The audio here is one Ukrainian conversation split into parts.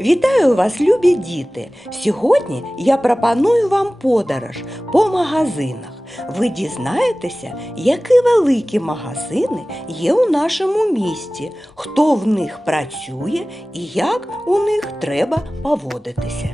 Вітаю вас, любі діти! Сьогодні я пропоную вам подорож по магазинах. Ви дізнаєтеся, які великі магазини є у нашому місті, хто в них працює і як у них треба поводитися.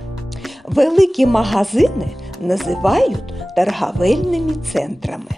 Великі магазини називають торговельними центрами.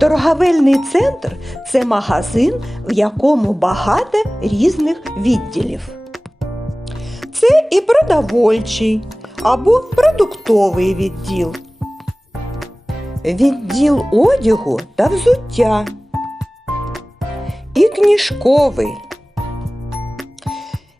Торговельний центр це магазин, в якому багато різних відділів. І продовольчий або продуктовий відділ, відділ одягу та взуття, і книжковий,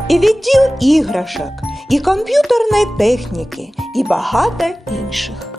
і відділ іграшок, і комп'ютерної техніки, і багато інших.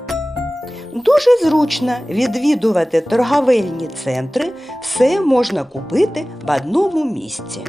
Дуже зручно відвідувати торговельні центри, все можна купити в одному місці.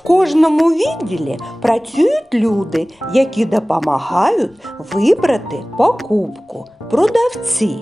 В кожному відділі працюють люди, які допомагають вибрати покупку. Продавці.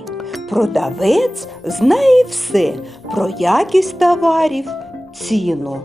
Продавець знає все про якість товарів, ціну.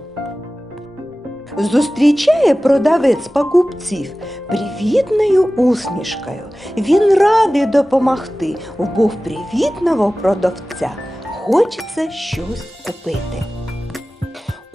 Зустрічає продавець покупців привітною усмішкою. Він радий допомогти, бо в привітного продавця хочеться щось купити.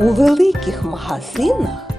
У великих магазинах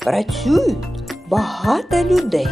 працюють багато людей.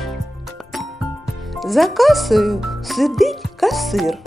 За касою сидить касир.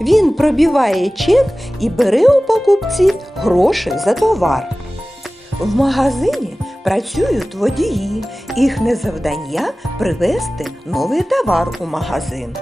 Він пробиває чек і бере у покупців гроші за товар. В магазині працюють водії. Їхнє завдання привезти новий товар у магазин.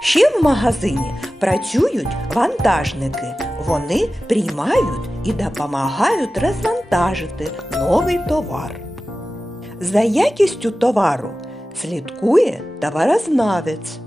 Ще в магазині працюють вантажники. Вони приймають і допомагають розвантажити новий товар. За якістю товару слідкує товарознавець.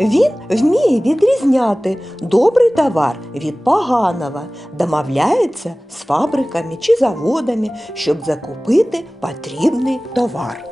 Він вміє відрізняти добрий товар від поганого, домовляється з фабриками чи заводами, щоб закупити потрібний товар.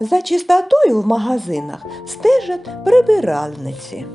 За чистотою в магазинах стежать прибиральниці.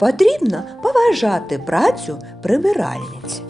Потрібно поважати працю прибиральниць.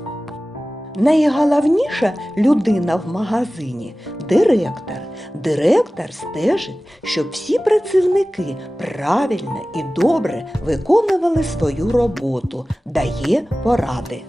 Найголовніша людина в магазині директор. Директор стежить, щоб всі працівники правильно і добре виконували свою роботу, дає поради.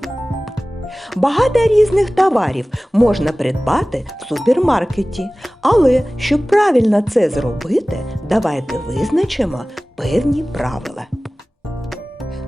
Багато різних товарів можна придбати в супермаркеті, але щоб правильно це зробити, давайте визначимо певні правила.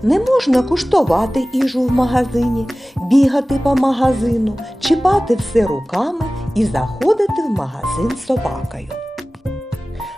Не можна куштувати їжу в магазині, бігати по магазину, чіпати все руками і заходити в магазин собакою.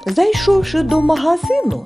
Зайшовши до магазину,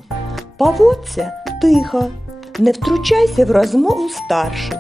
поводься тихо, не втручайся в розмову старших.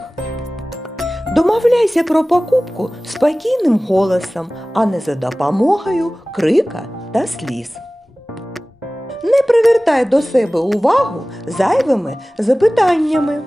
Домовляйся про покупку спокійним голосом, а не за допомогою крика та сліз. Не привертай до себе увагу зайвими запитаннями.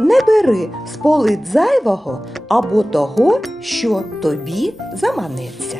Не бери з полиць зайвого або того, що тобі заманеться.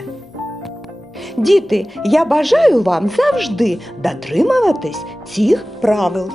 Діти, я бажаю вам завжди дотримуватись цих правил.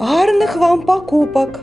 Гарних вам покупок!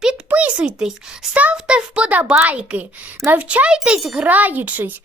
Підписуйтесь, ставте вподобайки, навчайтесь граючись